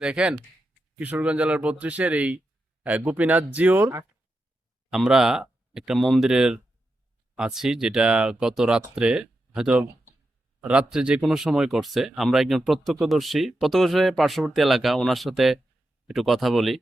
দেখেন কিশোরগঞ্জ জেলার বত্রিশের এই গোপীনাথ জিওর। আমরা একটা মন্দিরের আছি যেটা গত রাত্রে হয়তো রাত্রে যে কোনো সময় করছে। আমরা একজন প্রত্যক্ষদর্শী প্রত্যক্ষদর্শী পার্শ্ববর্তী এলাকা ওনার সাথে একটু কথা বলি।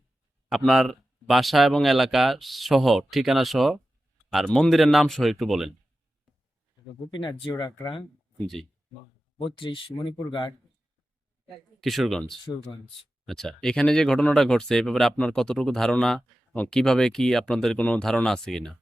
আপনার বাসা এবং এলাকা সহ ঠিকানা সহ আর মন্দিরের নাম সহ একটু বলেন। গোপীনাথ জিওরাকরা জি। বত্রিশ মণিপুর ঘাট। কিশোরগঞ্জ? আচ্ছা এখানে যে ঘটনাটা ঘটছে এই ব্যাপারে আপনার কতটুকু ধারণা এবং কীভাবে কি আপনাদের কোনো ধারণা আছে কিনা?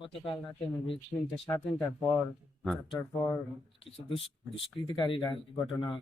গতকাল রাতে তিনটা সাড়ে তিনটার পর হ্যাঁ। চারটার পর কিছু দুষ- দুষ্কৃতিকারীরা ঘটনা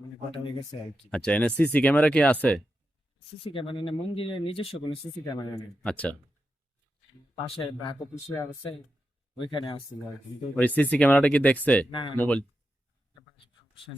মানে ঘটানো গেছে আর কি। আচ্ছা এনে সিসি ক্যামেরা কি আছে? সিসি ক্যামেরা নেই মন্দিরের নিজস্ব কোনো সিসি ক্যামেরা নেই। আচ্ছা। পাশে ব্যাক অফিসে আছে ওইখানে আসছিল ওই সিসি ক্যামেরাটা কি দেখছে? মোবাইল।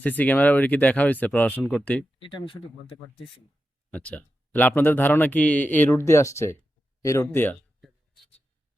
সিসি ক্যামেরা ওই কি দেখা হয়েছে প্রশাসন করতে এটা আমি সঠিক বলতে পারতেছি। আচ্ছা তাহলে আপনাদের ধারণা কি এই রুট দিয়ে আসছে? এই রুট দিয়ে?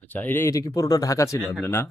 আচ্ছা এটা এটা কি পুরোটা ঢাকা ছিল হ্যাঁ, আপনার না?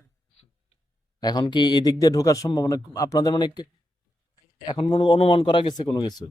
এখন কি এই দিক দিয়ে ঢোকার সম্ভাবনা আপনাদের মানে এখন মনে অনুমান করা গেছে কোনো কিছু?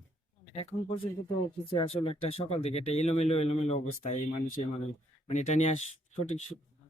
এখন পর্যন্ত তো কিছু আসলে একটা সকাল থেকে একটা এলোমেলো এলোমেলো অবস্থা এই মানুষের মানে মানে এটা নিয়ে সঠিক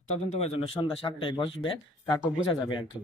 তদন্ত করার জন্য সন্ধ্যা সাতটায় বসবে তারপর বোঝা যাবে আর কি।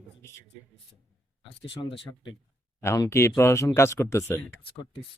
আজকে সন্ধ্যা সাতটায়। এখন কি প্রশাসন কাজ করতেছে? হ্যাঁ, কাজ করতেছি।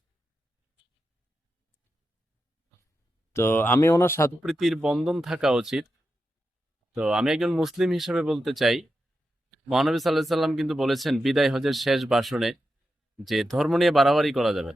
তো আমি ওনার সাধুপ্রীতির বন্ধন থাকা উচিত। তো আমি একজন মুসলিম হিসেবে বলতে চাই মহানবী সাল্লাহ সাল্লাম কিন্তু বলেছেন বিদায় হজের শেষ ভাষণে যে ধর্ম নিয়ে বাড়াবাড়ি করা যাবে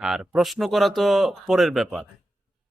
আর প্রশ্ন করা তো পরের ব্যাপার।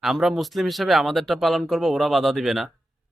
আমরা মুসলিম হিসেবে আমাদেরটা পালন করব ওরা বাধা দিবে না।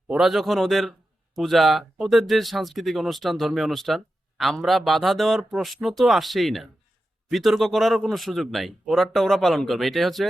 ওরা যখন ওদের পূজা ওদের যে সাংস্কৃতিক অনুষ্ঠান ধর্মীয় অনুষ্ঠান আমরা বাধা দেওয়ার প্রশ্ন তো আসেই না। বিতর্ক করারও কোনো সুযোগ নাই। ওরারটা ওরা পালন করবে। এটাই হচ্ছে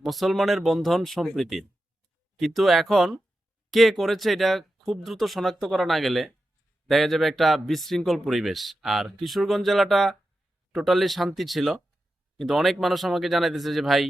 মুসলমানের বন্ধন সম্প্রীতি। কিন্তু এখন কে করেছে এটা খুব দ্রুত শনাক্ত করা না গেলে দেখা যাবে একটা বিশৃঙ্খল পরিবেশ। আর কিশোরগঞ্জ জেলাটা টোটালি শান্তি ছিল। কিন্তু অনেক মানুষ আমাকে জানাইতেছে যে ভাই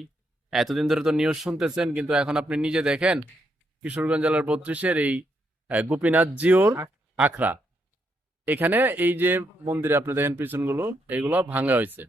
এতদিন ধরে তো নিউজ শুনতেছেন কিন্তু এখন আপনি নিজে দেখেন কিশোরগঞ্জ জেলার বত্রিশের এই গোপীনাথ জিওর আখড়া। এখানে এই যে মন্দিরে আপনি দেখেন পিছনগুলো, এগুলো ভাঙা হয়েছে।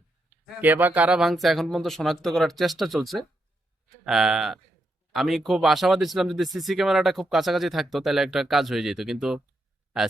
কে বা কারা ভাঙছে এখন পর্যন্ত শনাক্ত করার চেষ্টা চলছে। আমি খুব আশাবাদী ছিলাম যদি সিসি ক্যামেরাটা খুব কাছাকাছি থাকতো, তাহলে একটা কাজ হয়ে যেত। কিন্তু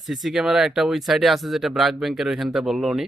সিসি ক্যামেরা একটা ওই সাইডে আছে যেটা ব্রাক ব্যাংকের ওইখানতে বলল উনি।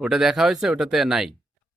ওটা দেখা হয়েছে, ওটাতে নাই।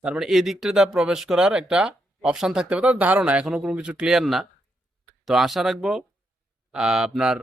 তার মানে এই দিকটা প্রবেশ করার একটা অপশন থাকতে পারে। তার ধারণা এখনও কোনো কিছু ক্লিয়ার না। তো আশা রাখব আপনার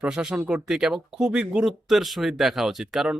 প্রশাসন কর্তৃক এবং খুবই গুরুত্বের সহিত দেখা উচিত। কারণ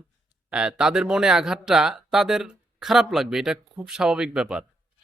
তাদের মনে আঘাতটা তাদের খারাপ লাগবে, এটা খুব স্বাভাবিক ব্যাপার।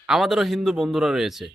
আমাদেরও হিন্দু বন্ধুরা রয়েছে।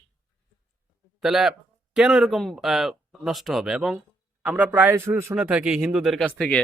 তাহলে কেন এরকম নষ্ট হবে? এবং আমরা প্রায় শুনে থাকি হিন্দুদের কাছ থেকে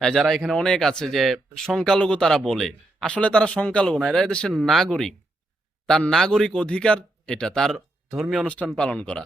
যারা এখানে অনেক আছে যে সংখ্যালঘু তারা বলে। আসলে তারা সংখ্যালঘু না, এরা দেশের নাগরিক। তার নাগরিক অধিকার এটা, তার ধর্মীয় অনুষ্ঠান পালন করা।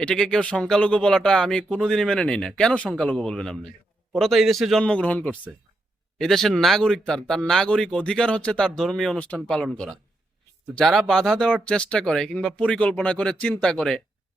এটাকে কেউ সংখ্যালঘু বলাটা আমি কোনোদিনই মেনে নিই না। কেন সংখ্যালঘু বলবেন আপনি? ওরা তো এই দেশে জন্মগ্রহণ করছে। এই দেশের নাগরিক তার তার নাগরিক অধিকার হচ্ছে তার ধর্মীয় অনুষ্ঠান পালন করা। যারা বাধা দেওয়ার চেষ্টা করে কিংবা পরিকল্পনা করে, চিন্তা করে,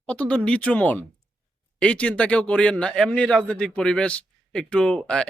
অত্যন্ত নিচু মন, এই চিন্তা কেউ করিয়েন না। এমনি রাজনৈতিক পরিবেশ একটু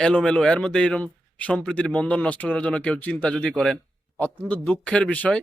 এলোমেলো। এর মধ্যে এরকম সম্প্রীতির বন্ধন নষ্ট করার জন্য কেউ চিন্তা যদি করেন, অত্যন্ত দুঃখের বিষয়।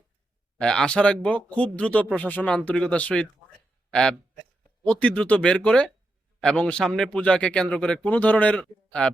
আশা রাখব খুব দ্রুত প্রশাসন আন্তরিকতার সহিত অতি দ্রুত বের করে এবং সামনে পূজাকে কেন্দ্র করে কোনো ধরনের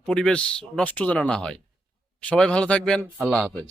পরিবেশ নষ্ট যেন না হয়। সবাই ভালো থাকবেন। আল্লাহ হাফেজ।